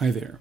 Hi there.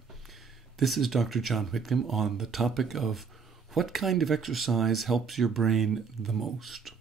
This is Dr. John Whitcomb on the topic of what kind of exercise helps your brain the most.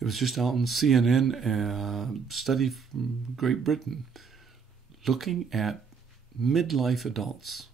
It was just out on CNN, a study from Great Britain, looking at midlife adults.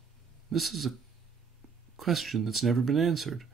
This is a question that's never been answered.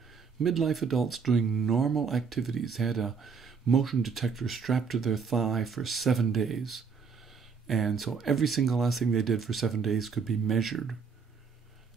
Midlife adults doing normal activities had a motion detector strapped to their thigh for seven days. And so every single last thing they did for seven days could be measured.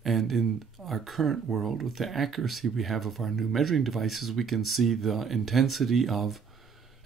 And in our current world, with the accuracy we have of our new measuring devices, we can see the intensity of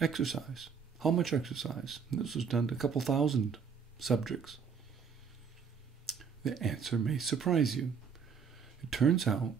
exercise. How much exercise? And this was done to a couple thousand subjects. The answer may surprise you. It turns out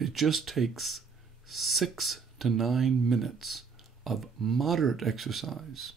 it just takes six to nine minutes of moderate exercise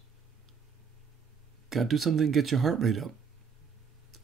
Got to do something to get your heart rate up.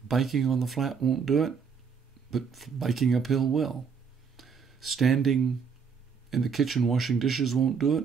Biking on the flat won't do it, but biking uphill will. Standing in the kitchen washing dishes won't do it,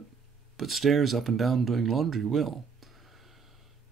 but stairs up and down doing laundry will.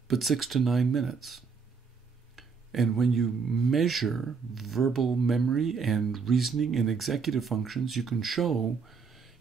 But six to nine minutes. And when you measure verbal memory and reasoning and executive functions, you can show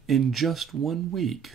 in just one week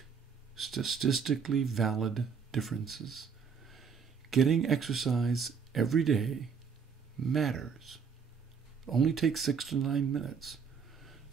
statistically valid differences. Getting exercise every day matters. It only takes six to nine minutes.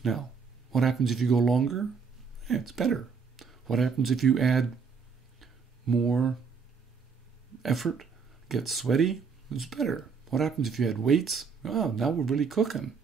Now, what happens if you go longer? Yeah, it's better. What happens if you add more effort, get sweaty? It's better. What happens if you add weights? Oh, now we're really cooking.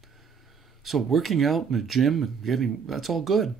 So working out in a gym and getting that's all good.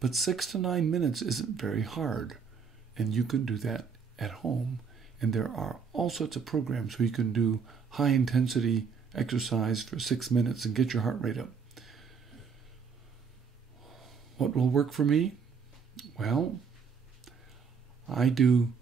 But six to nine minutes isn't very hard. And you can do that at home and there are all sorts of programs where you can do high intensity exercise for six minutes and get your heart rate up. What will work for me? Well, I do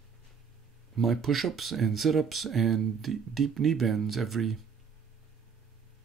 my push ups and sit ups and deep knee bends every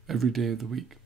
every day of the week.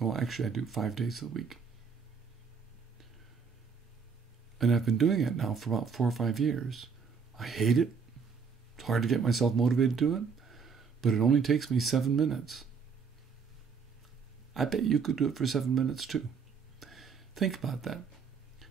Well, actually, I do five days a week. And I've been doing it now for about four or five years. I hate it. It's hard to get myself motivated to do it, but it only takes me seven minutes. I bet you could do it for seven minutes too. Think about that.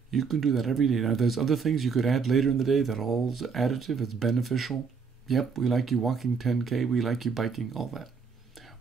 You can do that every day. Now, there's other things you could add later in the day that all's additive, it's beneficial. Yep, we like you walking 10K, we like you biking, all that.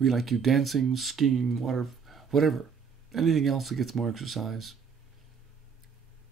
We like you dancing, skiing, water, whatever. Anything else that gets more exercise.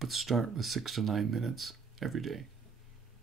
But start with six to nine minutes every day.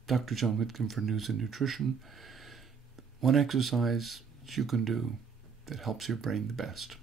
Dr. John Whitcomb for News and Nutrition. One exercise you can do that helps your brain the best.